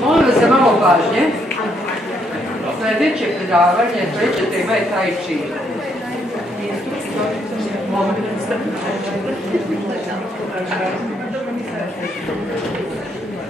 Molim vas za malo pažnje. Sljedeće predavanje, treća tema je taj čin.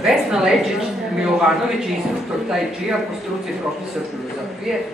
Vesna Lečić Milovanović je instruktor taj čija po struci profesor filozofije,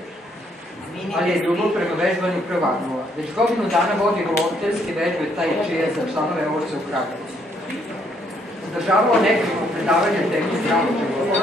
ali je dugo prema vežbanju prvagnula. Već godinu dana vodi volonterske vežbe taj čija za članove Orce u Kragovicu. Održavao nekoliko predavanja temu zdravog života,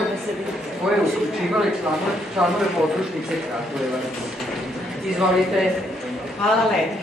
koje je uključivali članove, članove podružnice Kragujevac. Izvolite. Hvala lepo.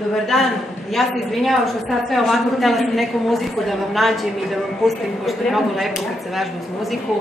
Dobar dan, ja se izvinjavam što sad sve ovako htjela sam neku muziku da vam nađem i da vam pustim, pošto je mnogo lepo kad se vežba uz muziku.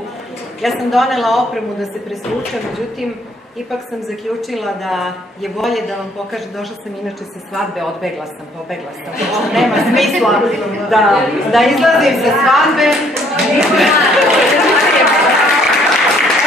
Ja sam donela opremu da se presvučem, međutim, ipak sam zaključila da je bolje da vam pokažem, došla sam inače sa svadbe, odbegla sam, pobegla sam. nema smisla da, da izlazim sa svadbe.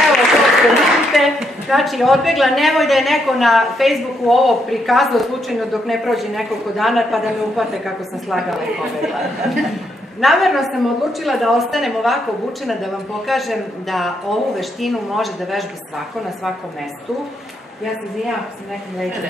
Evo, to što vidite. Znači, odbegla, nemoj da je neko na Facebooku ovo prikazao slučajno dok ne prođe nekoliko dana pa da me upate kako sam slagala i pobegla. Namjerno sam odlučila da ostanem ovako obučena da vam pokažem da ovu veštinu može da vežba svako na svakom mestu. Ja se izvinjam ako sam nekom leđa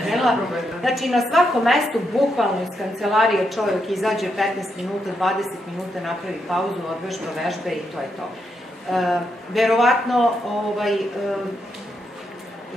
Znači na svakom mestu, bukvalno iz kancelarije čovjek izađe 15 minuta, 20 minuta, napravi pauzu, odvežba vežbe i to je to. E, verovatno ovaj, e,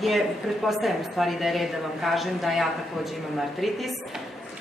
je, pretpostavljam u stvari da je red da vam kažem da ja također imam artritis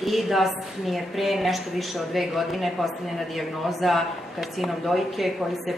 i da mi je pre nešto više od dve godine postavljena dijagnoza karcinom dojke koji se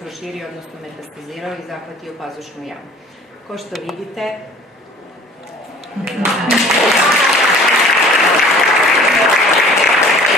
proširio, odnosno metastazirao i zahvatio pazušnu jamu. Ko što vidite,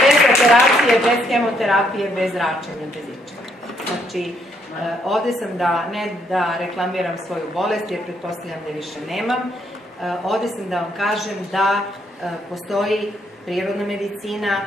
bez operacije, bez kemoterapije, bez račenja, bez ičega. Znači, Eh, ovdje sam da, ne da reklamiram svoju bolest, jer pretpostavljam da više nemam. Eh, ovdje sam da vam kažem da eh, postoji prirodna medicina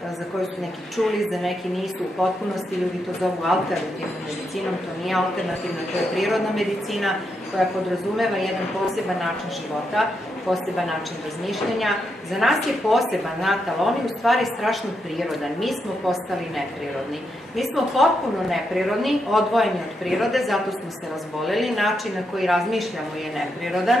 za koju su neki čuli, za neki nisu u potpunosti, ljudi to zovu alternativnom medicinom, to nije alternativna, to je prirodna medicina koja podrazumeva jedan poseban način života, poseban način razmišljanja. Za nas je poseban natal, on je u stvari strašno prirodan. Mi smo postali neprirodni. Mi smo potpuno neprirodni, odvojeni od prirode, zato smo se razboleli. Način na koji razmišljamo je neprirodan.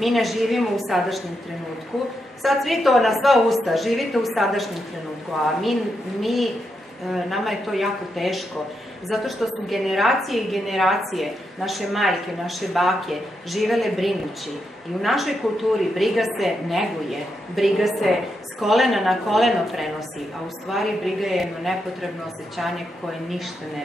Mi ne živimo u sadašnjem trenutku. Sad svi to na sva usta, živite u sadašnjem trenutku, a mi, mi e, nama je to jako teško zato što su generacije i generacije, naše majke, naše bake, živele brinući. I u našoj kulturi briga se neguje, briga se s kolena na koleno prenosi, a u stvari briga je jedno nepotrebno osjećanje koje ništa ne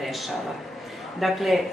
rešava. Dakle, e,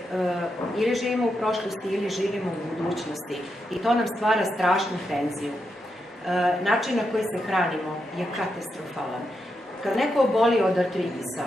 ili živimo u prošlosti ili živimo u budućnosti i to nam stvara strašnu tenziju. E, način na koji se hranimo je katastrofalan. Kad neko boli od artritisa,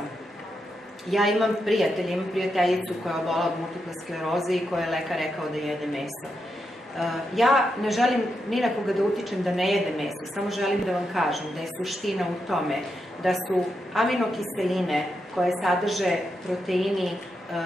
ja imam prijatelja, imam prijateljicu koja bola od multiple skleroze i koja je lekar rekao da jede meso. Uh, ja ne želim ni na koga da utičem da ne jede meso, samo želim da vam kažem da je suština u tome da su aminokiseline koje sadrže proteini uh,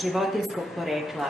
životinskog porekla,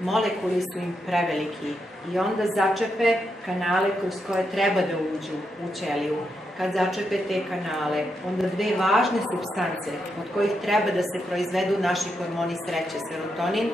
molekuli su im preveliki i onda začepe kanale kroz koje treba da uđu u ćeliju kad začepe te kanale, onda dve važne substance od kojih treba da se proizvedu naši hormoni sreće, serotonin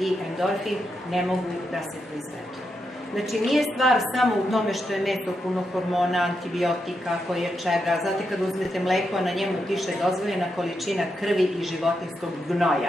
i endorfin, ne mogu da se proizvedu. Znači nije stvar samo u tome što je meso puno hormona, antibiotika, koje čega. Znate kad uzmete mleko, na njemu piše dozvoljena količina krvi i životinskog gnoja.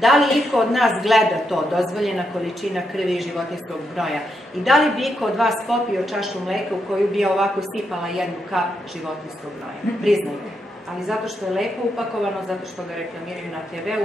Da li iko od nas gleda to, dozvoljena količina krvi i životinskog gnoja? I da li bi iko od vas popio čašu mleka u koju bi ovako sipala jednu kap životinskog gnoja? Priznajte. Ali zato što je lepo upakovano, zato što ga reklamiraju na TV-u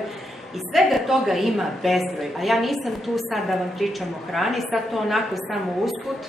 i svega toga ima bezbroj. A ja nisam tu sad da vam pričam o hrani, sad to onako samo usput.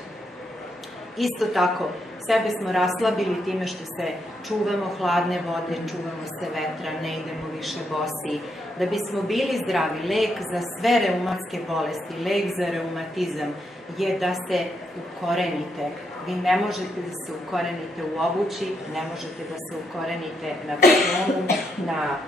Isto tako, sebe smo raslabili time što se čuvamo hladne vode, čuvamo se vetra, ne idemo više bosi. Da bismo bili zdravi, lek za sve reumatske bolesti, lek za reumatizam je da se ukorenite. Vi ne možete da se ukorenite u obući, ne možete da se ukorenite na betonu, na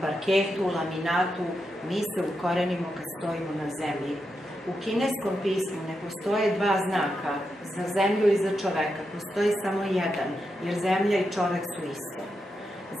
parketu, laminatu. Mi se ukorenimo kad stojimo na zemlji. U kineskom pismu ne postoje dva znaka, za zemlju i za čoveka, postoji samo jedan, jer zemlja i čovek su isto.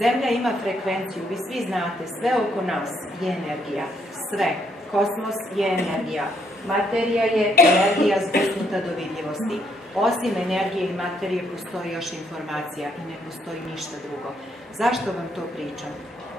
Zemlja ima frekvenciju, vi svi znate, sve oko nas je energija, sve. Kosmos je energija. Materija je energija zbusnuta do vidljivosti. Osim energije i materije postoji još informacija i ne postoji ništa drugo. Zašto vam to pričam?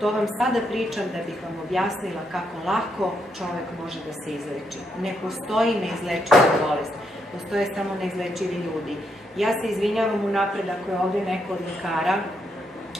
To vam sada pričam da bih vam objasnila kako lako čovjek može da se izleči. Ne postoji neizlečiva bolest, postoje samo neizlečivi ljudi. Ja se izvinjavam unapred ako je ovdje neko od lekara,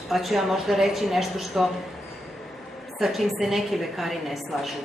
pa ću ja možda reći nešto što sa čim se neki lekari ne slažu.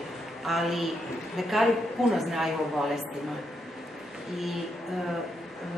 Ali lekari puno znaju o bolestima i e,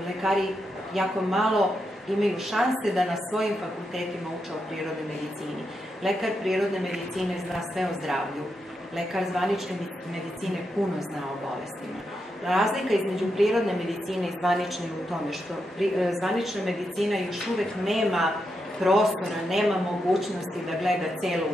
lekari jako malo imaju šanse da na svojim fakultetima uče o prirodnoj medicini. Lekar prirodne medicine zna sve o zdravlju. Lekar zvanične medicine puno zna o bolestima. Razlika između prirodne medicine i zvanične je u tome što e, zvanična medicina još uvijek nema prostora, nema mogućnosti da gleda cijelu,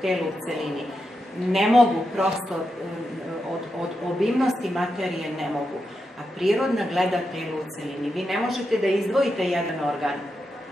telu u celini. Ne mogu prosto e, od, od obimnosti materije ne mogu. A prirodna gleda telu u celini. Vi ne možete da izdvojite jedan organ.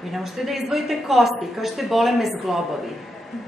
Vi ne možete da izdvojite kosti. Kažete, bole me zglobovi.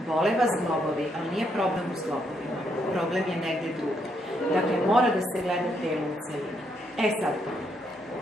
Bole vas zglobovi, ali nije problem u zglobovima. Problem je negdje drugdje. Dakle, mora da se gleda telu u celini. E sad,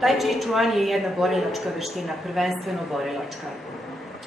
taj Čičuan je jedna borilačka veština, prvenstveno borilačka.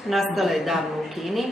Nastala je davno u Kini,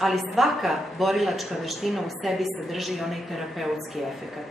ali svaka borilačka veština u sebi sadrži onaj terapeutski efekat.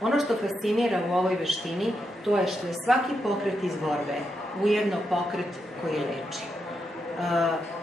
Ono što fascinira u ovoj veštini, to je što je svaki pokret iz borbe ujedno pokret koji leči.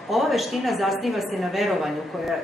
Ova veština zasniva se na verovanju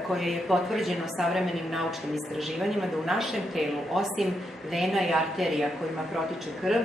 koje, je potvrđeno savremenim naučnim istraživanjima da u našem telu, osim vena i arterija kojima protiče krv,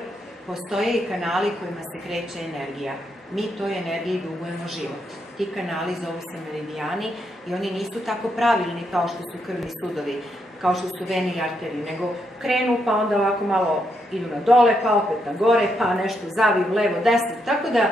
postoje i kanali kojima se kreće energija. Mi toj energiji dugujemo život. Ti kanali zovu se meridijani i oni nisu tako pravilni kao što su krvni sudovi, kao što su veni i arteriji, nego krenu pa onda ovako malo idu na dole, pa opet na gore, pa nešto zaviju levo, desno, tako da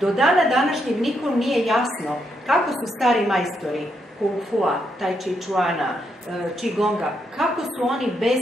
do dana današnjeg nikom nije jasno kako su stari majstori Kung Fua, Tai Chi Chuana, e, kako su oni bez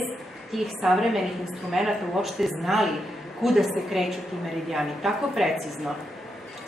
tih savremenih instrumenta uopšte znali kuda se kreću ti meridijani, tako precizno.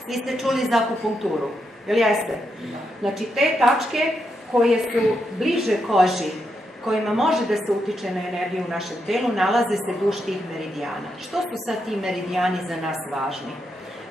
Svi ste čuli za akupunkturu, jel jeste? Znači te tačke koje su bliže koži, kojima može da se utiče na energiju u našem telu, nalaze se duž tih meridijana. Što su sad ti meridijani za nas važni?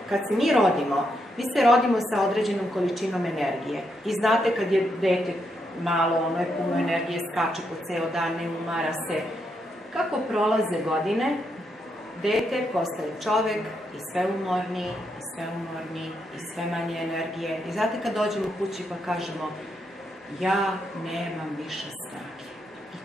Kad se mi rodimo, mi se rodimo sa određenom količinom energije. I znate kad je dete malo, ono je puno energije, skače po ceo dan, ne umara se. Kako prolaze godine, dete postaje čovek i sve umorni, i sve umorni, i sve manje energije. I znate kad dođemo kući pa kažemo, ja nemam više snage.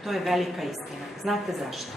To je velika istina. Znate zašto?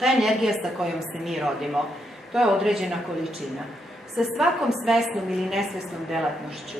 Ta energija sa kojom se mi rodimo, to je određena količina. Sa svakom svesnom ili nesvesnom delatnošću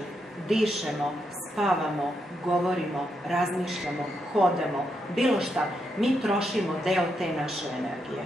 dišemo, spavamo, govorimo, razmišljamo, hodamo, bilo šta, mi trošimo deo te naše energije.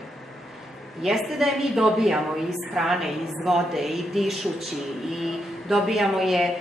Jeste da je mi dobijamo iz hrane, iz vode, i dišući, i dobijamo je e,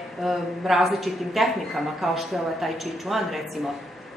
različitim tehnikama, kao što je ovaj taj Čičuan recimo,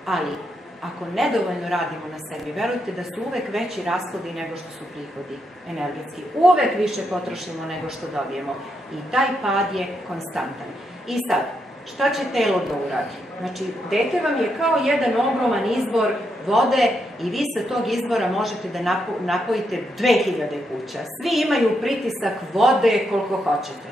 ali ako nedovoljno radimo na sebi, verujte da su uvek veći rashodi nego što su prihodi energetski. Uvek više potrošimo nego što dobijemo. I taj pad je konstantan. I sad, šta će telo da uradi? Znači, dete vam je kao jedan ogroman izvor vode i vi sa tog izvora možete da napojite 2000 kuća. Svi imaju pritisak vode koliko hoćete.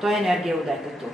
To je energija u detetu.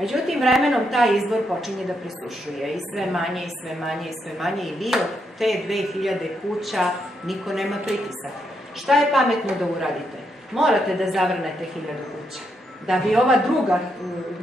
Međutim, vremenom taj izvor počinje da prisušuje i sve manje i sve manje i sve manje i vi od te 2000 kuća niko nema pritisak. Šta je pametno da uradite? Morate da zavrnete 1000 kuća. Da bi ova druga,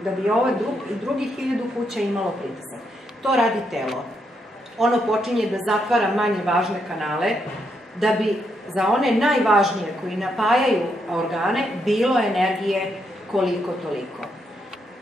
da bi ova i drugih 1000 kuća imalo pritisak. To radi telo. Ono počinje da zatvara manje važne kanale, da bi za one najvažnije koji napajaju organe bilo energije koliko toliko.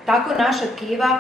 Tako naša tkiva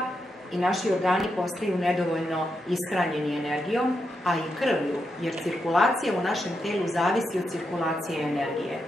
i naši organi postaju nedovoljno ishranjeni energijom, a i krvlju, jer cirkulacija u našem telu zavisi od cirkulacije energije.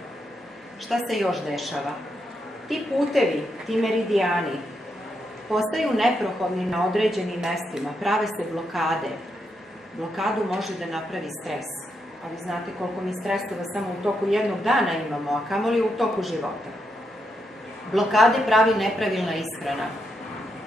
Šta se još dešava? Ti putevi, ti meridijani, postaju neprohodni na određenim mestima, prave se blokade. Blokadu može da napravi stres. A vi znate koliko mi stresova samo u toku jednog dana imamo, a li u toku života. Blokade pravi nepravilna ishrana.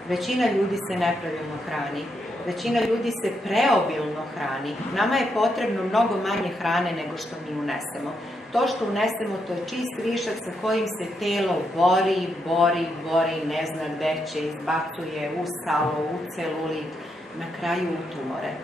Većina ljudi se nepravilno hrani. Većina ljudi se preobilno hrani. Nama je potrebno mnogo manje hrane nego što mi unesemo. To što unesemo, to je čist višak sa kojim se telo bori, bori, bori, ne zna gde će, izbacuje u salo, u celulit, na kraju u tumore. E,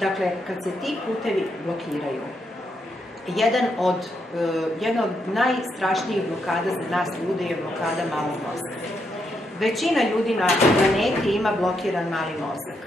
dakle, kad se ti putevi blokiraju, jedan od, e, jedna od najstrašnijih blokada za nas ljude je blokada malog mozga. Većina ljudi na planeti ima blokiran mali mozak.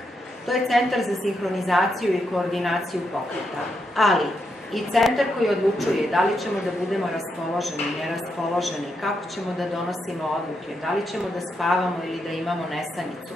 To je centar za sinhronizaciju i koordinaciju pokreta. Ali, i centar koji odlučuje da li ćemo da budemo raspoloženi, neraspoloženi, kako ćemo da donosimo odluke, da li ćemo da spavamo ili da imamo nesanicu.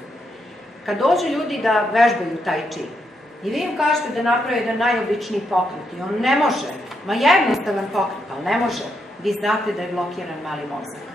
Kad dođu ljudi da vežbaju taj čip, i vi im kažete da naprave jedan najobičniji pokret i on ne može, ma jednostavan pokret, ali ne može, vi znate da je blokiran mali mozak.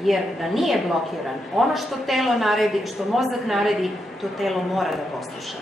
Jer da nije blokiran, ono što telo naredi, što mozak naredi, to telo mora da posluša.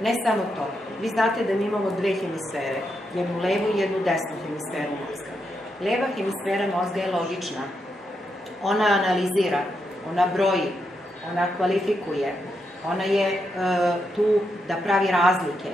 Ne samo to. Vi znate da mi imamo dve hemisfere, jednu levu i jednu desnu hemisferu mozga. Leva hemisfera mozga je logična. Ona analizira, ona broji, ona kvalifikuje, ona je e, tu da pravi razlike,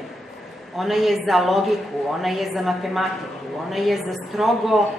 ona je za logiku, ona je za matematiku, ona je za strogo e,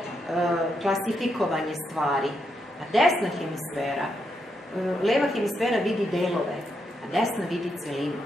klasifikovanje stvari. A desna hemisfera, e, leva hemisfera vidi delove, a desna vidi celinu.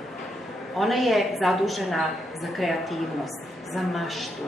Ona je zadužena za kreativnost, za maštu,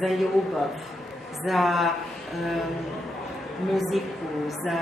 za ljubav, za muziku, za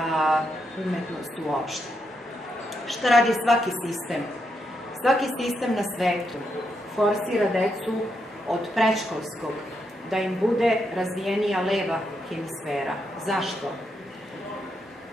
umetnost uopšte. Šta radi svaki sistem? Svaki sistem na svetu forsira decu od prečkolskog da im bude razvijenija leva hemisfera. Zašto?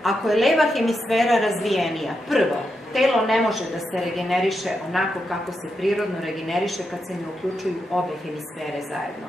Ako je leva hemisfera razvijenija, prvo, telo ne može da se regeneriše onako kako se prirodno regeneriše kad se ne uključuju obe hemisfere zajedno.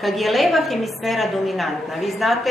Kad je leva hemisfera dominantna, vi znate,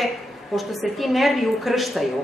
pošto se ti nervi ukrštaju,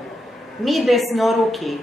mi desnoruki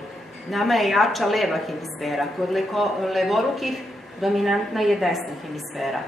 Nama je jača leva hemisfera. Kod levorukih dominantna je desna hemisfera.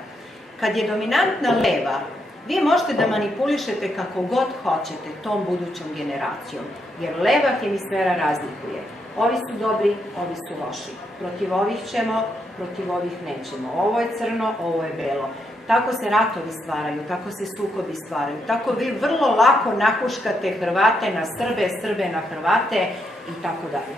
Kad je dominantna leva, vi možete da manipulišete kako god hoćete tom budućom generacijom, jer leva hemisfera razlikuje. Ovi su dobri, ovi su loši. Protiv ovih ćemo, protiv ovih nećemo. Ovo je crno, ovo je belo. Tako se ratovi stvaraju, tako se sukobi stvaraju. Tako vi vrlo lako nahuškate Hrvate na Srbe, Srbe na Hrvate i tako dalje.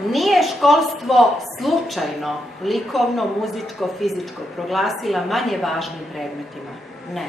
Nije školstvo slučajno likovno, muzičko, fizičko proglasila manje važnim predmetima. Ne.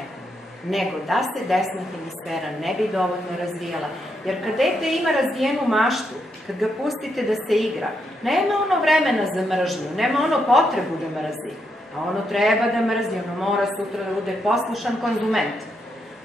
Nego da se desna hemisfera ne bi dovoljno razvijala. Jer kad dete ima razvijenu maštu, kad ga pustite da se igra, nema ono vremena za mržnju, nema ono potrebu da mrzi. A ono treba da mrzi, ono mora sutra da bude poslušan konzument.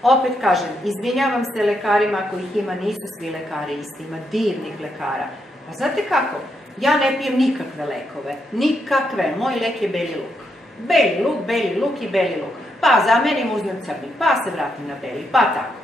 Opet kažem, izvinjavam se lekarima kojih ima, nisu svi lekari isti, ima divnih lekara Pa znate kako? Ja ne pijem nikakve lekove. Nikakve. Moj lek je beli luk. Beli luk, beli luk i beli luk. Pa zamenim uzmem crni, pa se vratim na beli, pa tako.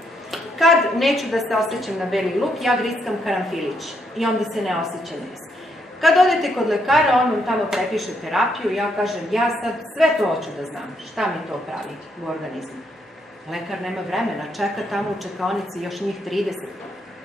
Kad neću da se osjećam na beli luk, ja grickam karamfilić i onda se ne osjećam nis. Kad odete kod lekara, on vam tamo prepiše terapiju, ja kažem, ja sad sve to hoću da znam, šta mi to pravi u organizmu. Lekar nema vremena, čeka tamo u čekaonici još njih 30.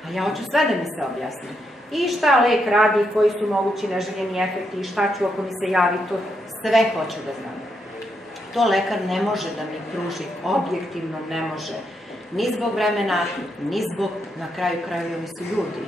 A ja hoću sve da mi se objasni i šta lek radi, koji su mogući neželjeni efekti i šta ću ako mi se javi, to sve hoću da znam. To lekar ne može da mi pruži, objektivno ne može. Ni zbog vremena, ni zbog, na kraju kraju, oni su ljudi.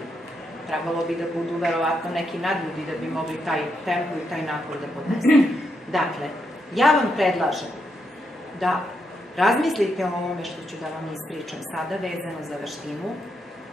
Trebalo bi da budu verovatno neki nadljudi da bi mogli taj tempo i taj napor da podnesu. Dakle, ja vam predlažem da razmislite o ovome što ću da vam ispričam sada vezano za veštinu,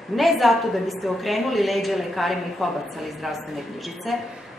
Ne zato da biste okrenuli leđe lekarima i pobacali zdravstvene knjižice,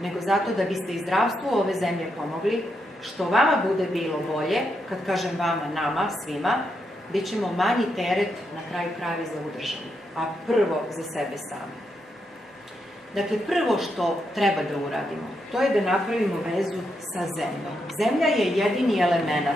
nego zato da biste i zdravstvu ove zemlje pomogli, što vama bude bilo bolje, kad kažem vama, nama, svima, bit ćemo manji teret na kraju kraja za ovu a prvo za sebe sami. Dakle, prvo što treba da uradimo, to je da napravimo vezu sa zemljom. Zemlja je jedini element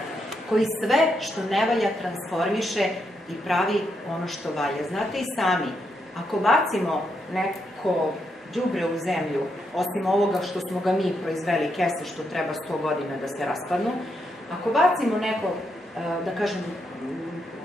koji sve što ne valja transformiše i pravi ono što valja. Znate i sami, ako bacimo neko đubre u zemlju, osim ovoga što smo ga mi proizveli, kese što treba 100 godina da se raspadnu, ako bacimo neko, e, da kažem,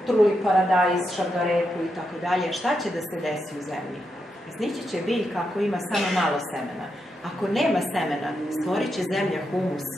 truli paradajz, šargarepu i tako dalje, šta će da se desi u zemlji? Iznići će biljka ako ima samo malo semena. Ako nema semena, stvorit će zemlja humus.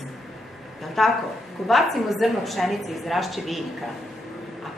Je li tako? Ako bacimo zrno pšenice, izrašće biljka.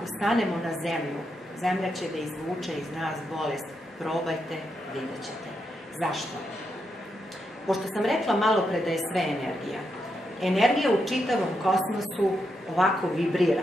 Ako stanemo na zemlju, zemlja će da izvuče iz nas bolest. Probajte, vidjet ćete. Zašto? Pošto sam rekla malo pre da je sve energija, energija u čitavom kosmosu ovako vibrira.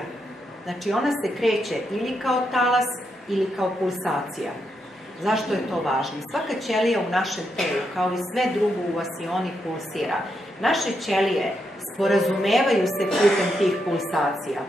Znači ona se kreće ili kao talas ili kao pulsacija. Zašto je to važno? Svaka ćelija u našem telu, kao i sve drugo u vasioni, pulsira. Naše ćelije sporazumevaju se putem tih pulsacija.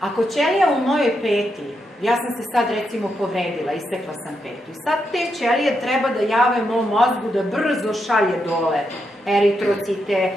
Ako ćelija u mojoj peti, ja sam se sad recimo povredila, isekla sam petu, sad te ćelije treba da jave mom mozgu da brzo šalje dole eritrocite, e,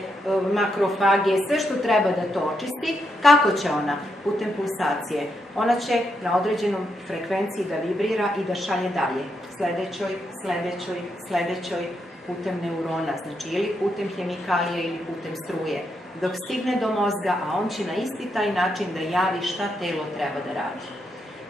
makrofage, sve što treba da to očisti, kako će ona? Putem pulsacije. Ona će na određenom frekvenciji da vibrira i da šalje dalje. Sledećoj, sledećoj, sledećoj, putem neurona, znači ili putem hemikalije ili putem struje. Dok stigne do mozga, a on će na isti taj način da javi šta telo treba da radi.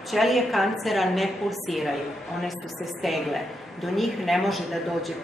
Ćelije kancera ne pulsiraju, one su se stegle. Do njih ne može da dođe e,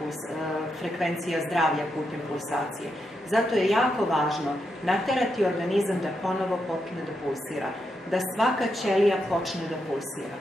frekvencija zdravlja putem pulsacije. Zato je jako važno naterati organizam da ponovo počne da pulsira, da svaka ćelija počne da pulsira.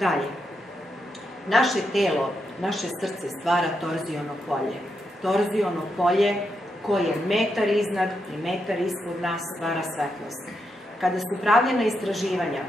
Dalje, naše telo, naše srce stvara torziono polje. Torziono polje koje metar iznad i metar ispod nas stvara svetlost. Kada su pravljena istraživanja,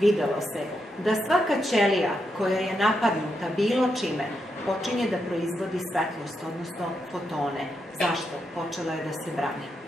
videlo se da svaka ćelija koja je napadnuta bilo čime počinje da proizvodi svetlost, odnosno fotone. Zašto? Počela je da se brani.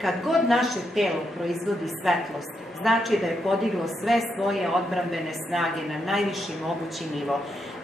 Kad god naše telo proizvodi svetlost, znači da je podiglo sve svoje odbrambene snage na najviši mogući nivo.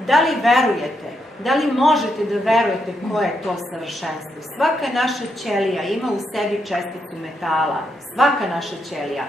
Da li verujete, da li možete da verujete ko je to savršenstvo? Svaka naša ćelija ima u sebi česticu metala, svaka naša ćelija.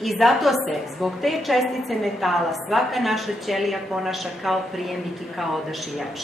I zato se, zbog te čestice metala, svaka naša ćelija ponaša kao prijemnik i kao odašiljač.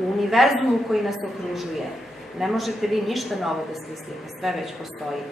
U univerzumu koji nas okružuje, ne možete vi ništa novo da smislite, sve već postoji.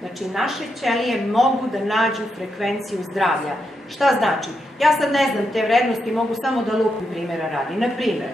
Znači, naše ćelije mogu da nađu frekvenciju zdravlja. Šta znači? Ja sad ne znam te vrednosti, mogu samo da lupim primjera radi. Na primjer,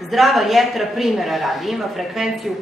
zdrava jetra primjera radi, ima frekvenciju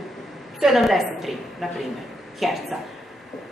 73, na primjer, herca.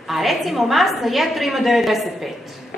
A recimo masna jetra ima 95.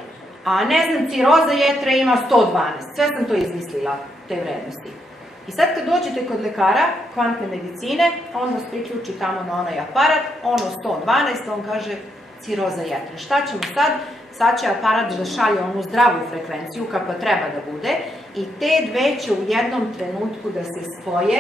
A ne znam, ciroza jetra ima 112. Sve sam to izmislila, te vrednosti. I sad kad dođete kod lekara kvantne medicine, on vas priključi tamo na onaj aparat, ono 112, on kaže ciroza jetre. Šta ćemo sad? Sad će aparat da šalje onu zdravu frekvenciju kako treba da bude i te dve će u jednom trenutku da se spoje,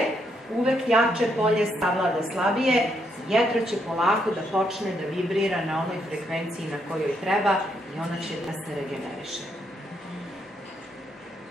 uvek jače polje stavlada slabije, jetra će polako da počne da vibrira na onoj frekvenciji na kojoj treba i ona će da se regeneriše.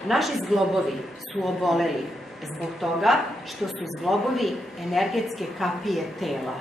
Naši zglobovi su oboleli zbog toga što su zglobovi energetske kapije tela.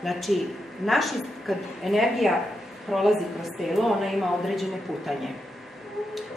Znači, naši, kad energija prolazi kroz telo, ona ima određene putanje.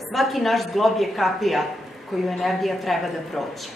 Svaki naš zglob je kapija koju energija treba da prođe.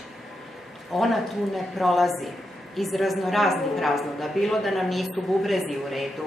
Ona tu ne prolazi iz raznoraznih razloga, bilo da nam nisu bubrezi u redu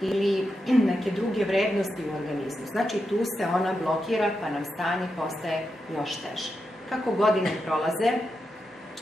ili neke druge vrednosti u organizmu. Znači, tu se ona blokira, pa nam stanje postaje još teže. Kako godine prolaze,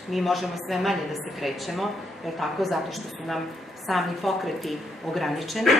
mi možemo sve manje da se krećemo, je tako, zato što su nam sami pokreti ograničeni.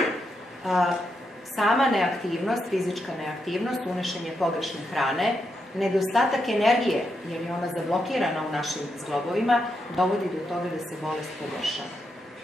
Sama neaktivnost, fizička neaktivnost, unešenje pogrešne hrane, nedostatak energije, jer je ona zablokirana u našim zglobovima, dovodi do toga da se bolest pogoršava.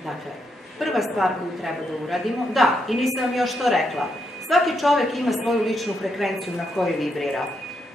Dakle, prva stvar koju treba da uradimo, da, i nisam još to rekla, svaki čovek ima svoju ličnu frekvenciju na kojoj vibrira.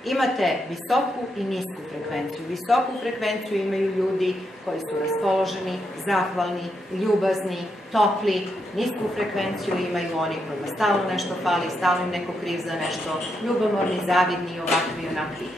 Imate visoku i nisku frekvenciju. Visoku frekvenciju imaju ljudi koji su raspoloženi, zahvalni, ljubazni, topli. Nisku frekvenciju imaju oni kojima stalno nešto fali, stalno im neko kriv za nešto, ljubomorni, zavidni, ovakvi i onakvi.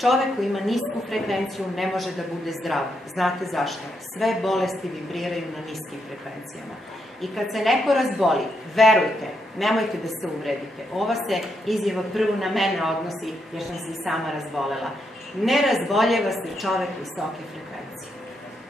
Čovek koji ima nisku frekvenciju ne može da bude zdrav. Znate zašto? Sve bolesti vibriraju na niskim frekvencijama. I kad se neko razboli, verujte, nemojte da se uvredite. Ova se izjava prvo na mene odnosi, jer sam se i sama razbolela. Ne razboljeva se čovek visoke frekvencije.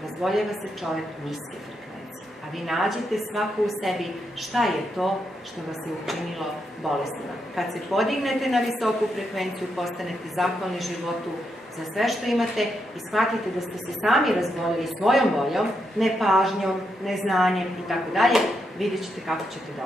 Razboljeva se čovek niske frekvencije. A vi nađete svako u sebi šta je to što vas je učinilo bolestima. Kad se podignete na visoku frekvenciju, postanete zahvalni životu, za sve što imate i shvatite da ste se sami razbolili svojom voljom, nepažnjom, neznanjem i tako dalje, vidjet ćete kako ćete da.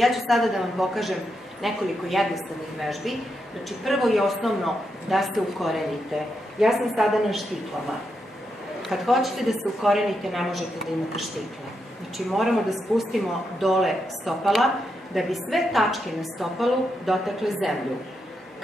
Ja ću sada da vam pokažem nekoliko jednostavnih vežbi. Znači, prvo i osnovno da se ukorenite. Ja sam sada na štiklama. Kad hoćete da se ukorenite, ne možete da imate štikle. Znači, moramo da spustimo dole stopala, da bi sve tačke na stopalu dotakle zemlju.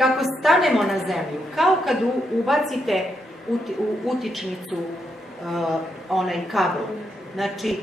Kako stanemo na zemlju, kao kad ubacite u utičnicu uh, onaj kabel. Znači,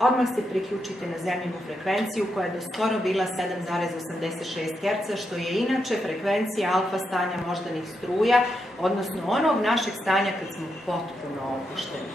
odmah se priključite na zemljenu frekvenciju koja je do skoro bila 7,86 Hz, što je inače frekvencija alfa stanja moždanih struja, odnosno onog našeg stanja kad smo potpuno opušteni.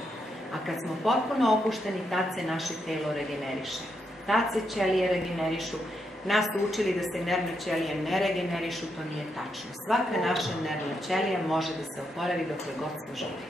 A kad smo potpuno opušteni, tad se naše telo regeneriše. Tad se ćelije regenerišu. Nas učili da se nervne ćelije ne regenerišu, to nije tačno. Svaka naša nervna ćelija može da se oporavi dok god smo živi.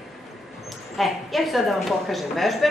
E, ja ću sad da vam pokažem vežbe.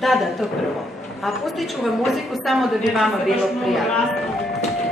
Da, da, to prvo. A pustit ću vam muziku samo da bi vama bilo prijatno.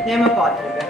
Nema potrebe.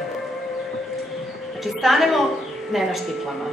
Znači, stanemo ne na štiklama.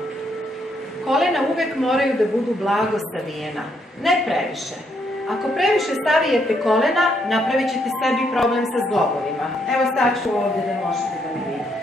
Kolena uvek moraju da budu blago savijena. Ne previše. Ako previše stavijete kolena, napravit ćete sebi problem sa zglobovima. Evo ću ovdje da možete da vidite.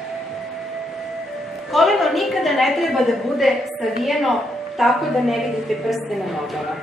Koleno nikada ne treba da bude savijeno tako da ne vidite prste na nogama.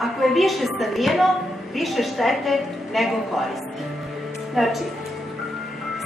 Ako je više savijeno, više štete nego koristi. Znači,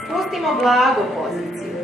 spustimo blago poziciju.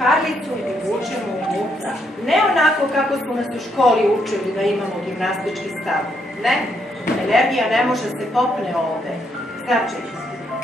Karlicu vučemo unutra. Ne onako kako smo nas u školi učili da imamo gimnastički stav. Ne, energija ne može se popne ovde. Znači,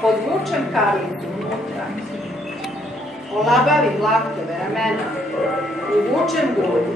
podvučem karlicu unutra. Olabavim laktove ramena. Uvučem grudi.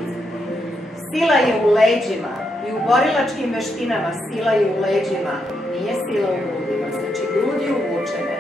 Sila je u leđima i u borilačkim veštinama sila je u leđima, nije sila u grudima, znači grudi uvučene.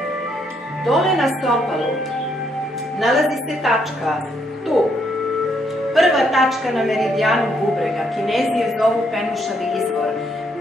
Dole na stopalu nalazi se tačka, tu. Prva tačka na meridijanu bubrega, kinezi je zovu penušavi izvor.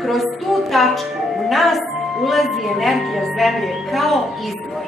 Kroz tu tačku u nas ulazi energija zemlje kao izvor.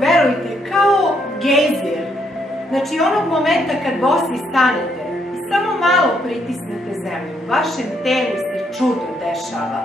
Verujte, kao gejzir. Znači onog momenta kad bosi stanete, samo malo pritisnete zemlju, u vašem telu se čudo dešava.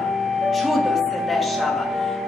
Čudo se dešava.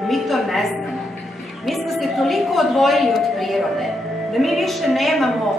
Mi to ne znamo. Mi smo se toliko odvojili od prirode, da mi više nemamo,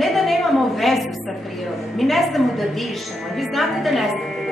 ne da nemamo vezu sa prirodom, mi ne znamo da dišemo. Vi znate da ne znate.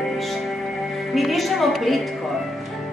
Mi dišemo plitko.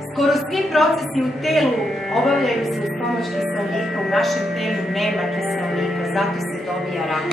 Skoro svi procesi u telu obavljaju se uz pomoć kiselnika, u našem telu nema kiselnika, zato se dobija rak.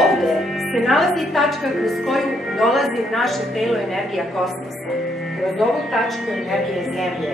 Ovde se nalazi tačka kroz koju dolazi u naše telo energija kosmosa. Kroz ovu tačku energije zemlje.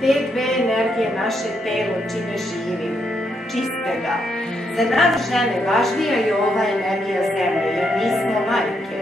Te dve energije naše telo čine živim, čiste ga. Za nas žene važnija je ova energija zemlje, jer mi smo majke.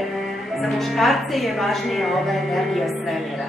Za muškarce je važnija ova energija svemira.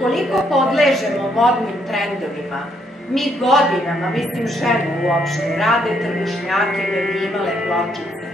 Koliko podležemo modnim trendovima, mi godinama, mislim žene uopšte, rade trbušnjake da bi imale pločice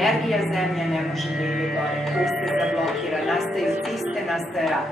energija zemlje ne može da ide gore, tu se zablokira, nastaju ciste, nastaje rak.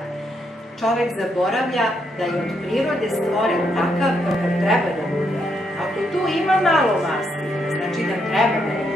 Čovek zaboravlja da je od prirode stvoren takav kakav treba da bude. Ako tu ima malo masti, znači da treba da.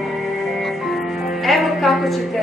Evo kako ćete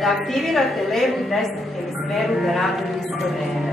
da aktivirate levu i desnu hemisferu da rade u isto vreme.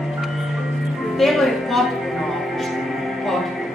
Telo je potpuno opušteno, potpuno.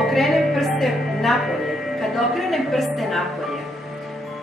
Okrenem prste napolje, Kad okrenem prste napolje,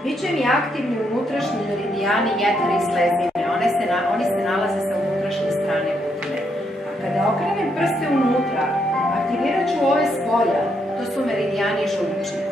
bit će mi aktivni unutrašnji meridijani jetra i slezine. One se, na, oni se nalaze sa unutrašnje strane butine. A kada okrenem prste unutra, aktivirat ću ove spolja. To su meridijani žučni.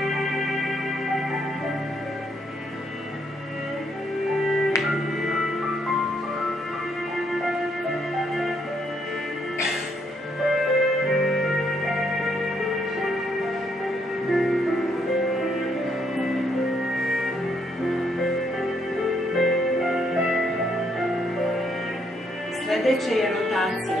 Sledeće je rotacija.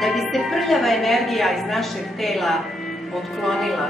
Da bi se prljava energija iz našeg tela otklonila,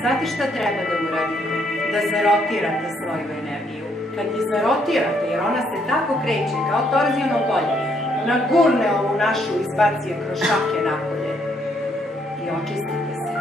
znate šta treba da uradite? Da zarotirate svoju energiju. Kad je zarotirate, jer ona se tako kreće, kao torzijeno polje, ona gurne ovu našu izbacije kroz šake napolje i očistite se.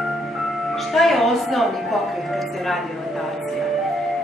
Šta je osnovni pokret kad se radi rotacija?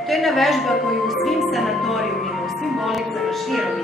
To je jedna vežba koju u svim sanatorijumima, u svim bolnicama širom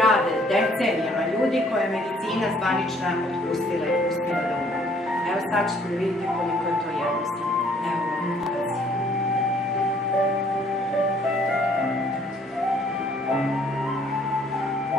rade decenijama, ljudi koje je medicina zvanična otpustila i pustila da umru. Evo sad ćete vidite koliko je to jednostavno. Evo.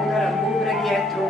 Udaram bubreg, jetru,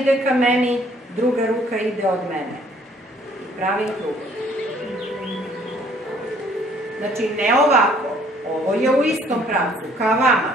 ide ka meni, druga ruka ide od mene. I pravim krug. Znači, ne ovako. Ovo je u istom pravcu, ka vama.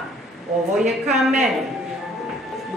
Ovo je ka meni.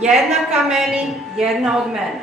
Jedna ka meni, jedna od mene.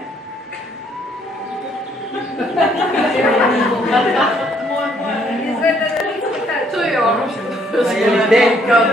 To je ono Pa je li deca?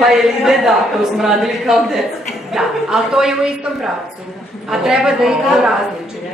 Pa je li deca koju smo radili kao deca? Da, ali to je u istom pravcu. A treba da idu različite.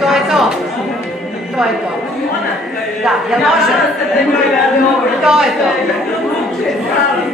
To je to. To je to. Da, jel može? To je to.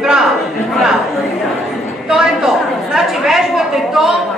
Bravo, bravo. To je to. Znači, vežbate to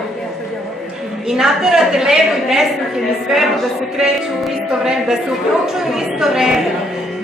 i naterate levu i desnu hemisferu da se kreću u isto vreme, da se uključuju u isto vreme.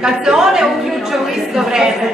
Kad se one uključuju u isto vreme,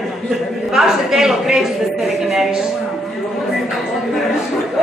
vaše telo kreće da se regeneriše.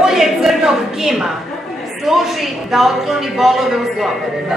Ulje crnog kima služi da otkloni bolove u zglobovima.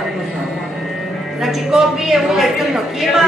Znači, ko pije ulje crnog kima,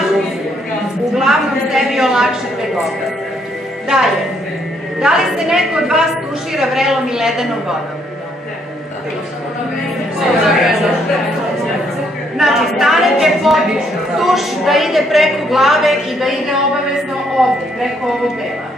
uglavnom sebi olakšate gobe. Dalje, da li se neko od vas tušira vrelom i ledenom vodom? Znači, stanete po tuš da ide preko glave i da ide obavezno ovde, preko ovog dela.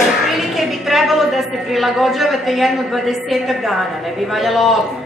Otprilike bi trebalo da se prilagođavate jedno dvadesetak dana, ne bi valjalo odmah.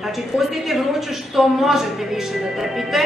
Znači, pustite vruću što možete više da trpite,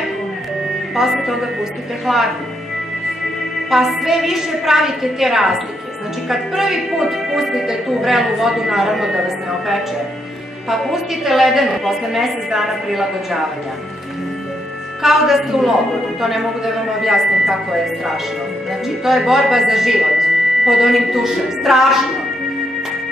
posle toga pustite hladno. Pa sve više pravite te razlike. Znači, kad prvi put pustite tu vrelu vodu, naravno da vas ne opeče, pa pustite ledenu posle mesec dana prilagođavanja. Kao da ste u logoru, to ne mogu da vam objasnim kako je strašno. Znači, to je borba za život pod onim tušem. Strašno.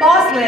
Posle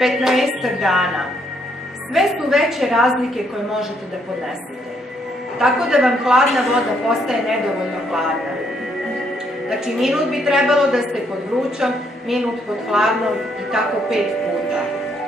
15 dana sve su veće razlike koje možete da podnesete. Tako da vam hladna voda postaje nedovoljno hladna. Znači, minut bi trebalo da ste pod vrućom, minut pod hladnom i tako pet puta.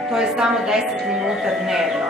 To je samo 10 minuta dnevno.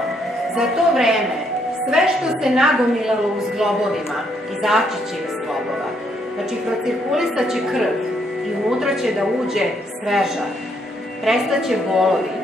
Za to vreme, sve što se nagomilalo u zglobovima, izaći će iz zgloba. Znači, procirkulisat će krv i unutra će da uđe sveža. Prestaće bolovi. E,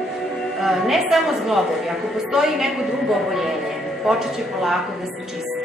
ne samo zglobovi, ako postoji neko drugo oboljenje, počet će polako da se čisti.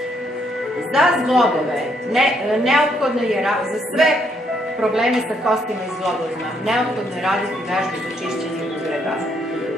Za zglobove ne, neophodno je za sve probleme sa kostima i zglobovima, neophodno je raditi vežbe za čišćenje ubrega.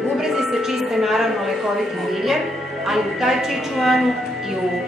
Bubrezi se čiste naravno lekovitim biljem, ali u taj čičuanu i u uh,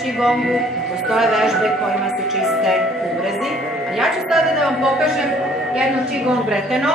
čigongu postoje vežbe kojima se čiste ubrezi. A ja ću sada da vam pokažem jedno čigong breteno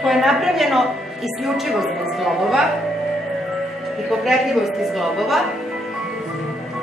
koje je napravljeno isključivo zbog zglobova i pokretljivosti zglobova.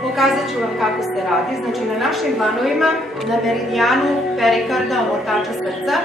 Pokazat ću vam kako se radi. Znači na našim vanovima, na meridijanu perikarda, omotača srca,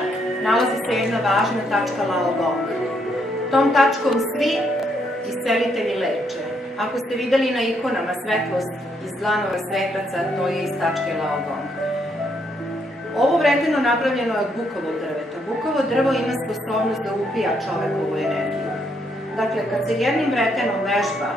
nalazi se jedna važna tačka Laogong. Tom tačkom svi iscelitelji leče. Ako ste videli na ikonama svetlost iz dlanova svetaca, to je iz tačke Laogong. Ovo vreteno napravljeno je od bukovog drveta. Bukovo drvo ima sposobnost da upija čovekovu energiju. Dakle, kad se jednim vretenom vežba,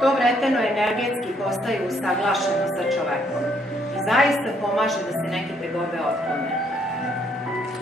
to vreteno energetski postaje usaglašeno sa čovekom i zaista pomaže da se neke tegobe otklone.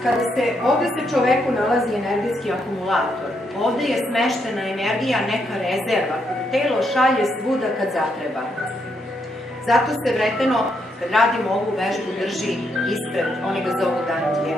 Kada se, ovde se čoveku nalazi energetski akumulator, ovde je smeštena energija, neka rezerva, koju telo šalje svuda kad zatreba. Zato se vreteno, kad radimo ovu vežbu, drži ispred, oni ga zovu dantije.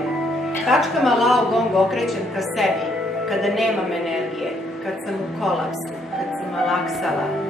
Tačkama Lao Gong okrećem ka sebi, kada nemam energije, kad sam u kolapsu, kad sam malaksala,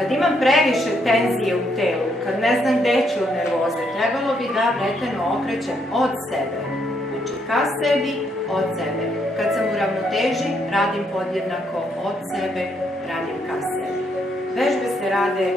kad imam previše tenzije u telu, kad ne znam gde ću od nervoze, trebalo bi da vreteno okrećem od sebe. Znači, ka sebi, od sebe. Kad sam u ravnoteži, radim podjednako od sebe, radim ka sebi. Vežbe se rade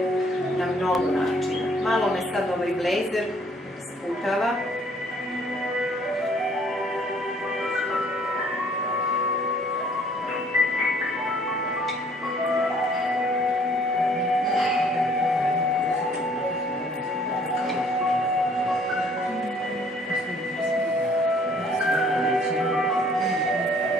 na mnogo načina. Malo me sad ovaj blazer sputava,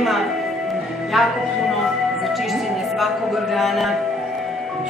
ima jako puno za čišćenje svakog organa.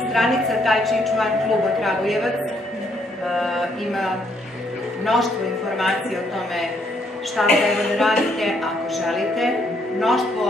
Stranica Tai Chi Chuan kluba Kragujevac uh, ima mnoštvo informacija o tome šta treba da radite ako želite, mnoštvo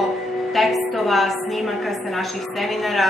tekstova, snimaka sa naših seminara,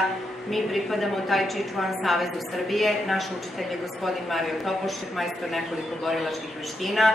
Mi pripadamo taj Chi Chuan Savezu Srbije, naš učitelj je gospodin Mario Topošek, majstor nekoliko borilačkih veština,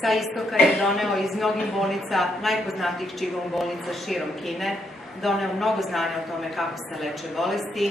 sa istoka je doneo iz mnogih bolnica, najpoznatijih čigom bolnica širom Kine, doneo mnogo znanja o tome kako se leče bolesti.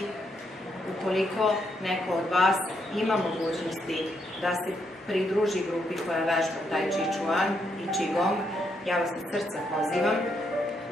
Ukoliko neko od vas ima mogućnosti da se pridruži grupi koja vežba taj Chuan i Qigong, ja vas od srca pozivam.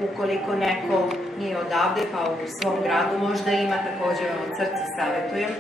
Ukoliko neko nije odavde, pa u svom gradu možda ima, takođe vam od srca savjetujem.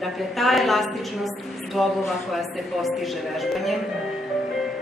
Dakle, ta elastičnost zglobova koja se postiže vežbanjem,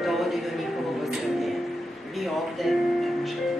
dovodi do njihovog ozdravljenja. Vi ovde ne možete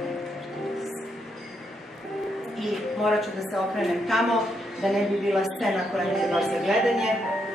I morat ću da se okrenem tamo, da ne bi bila scena koja nije baš za gledanje.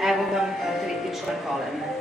Evo vam kritična kolena.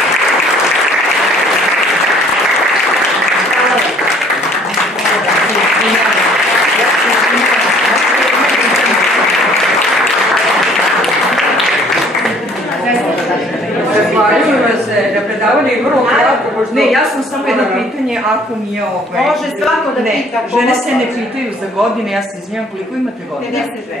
Predavanje je vrlo kratko. Ne, ja sam samo jedno pitanje, ako nije ovaj... Može svako da ne, pita. Žene se ne pitaju za godine, ja se izvijem, koliko imate godine? 52.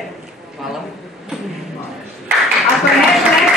Hvala. Ako ne, ne,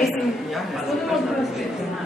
Mislim,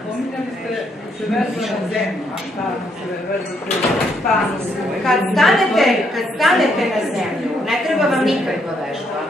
Pominjali ste se vezu na zemlju, a šta se vezu pa, kad stanete, kad stanete na zemlju, ne treba vam nikakva vežba.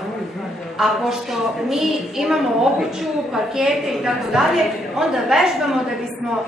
A pošto mi imamo obuću, parkete i tako dalje, onda vežbamo da bismo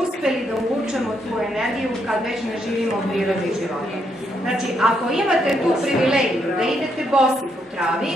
uspeli da uvučemo tu energiju kad već ne živimo u prirodi života. Znači, ako imate tu privilegiju da idete bosi po travi,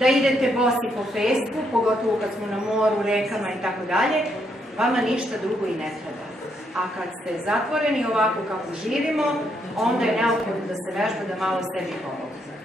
da idete bosi po pesku, pogotovo kad smo na moru, rekama i tako dalje, vama ništa drugo i ne treba. A kad ste zatvoreni ovako kako živimo, onda je neophodno da se vežba da malo sebi pomogne.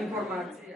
Informacije.